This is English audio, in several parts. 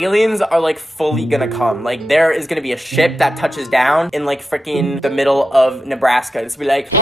Aliens are like fully gonna come. Like there is gonna be a ship that touches down in like freaking the middle of Nebraska. It's gonna be like,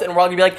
and we're all gonna be like,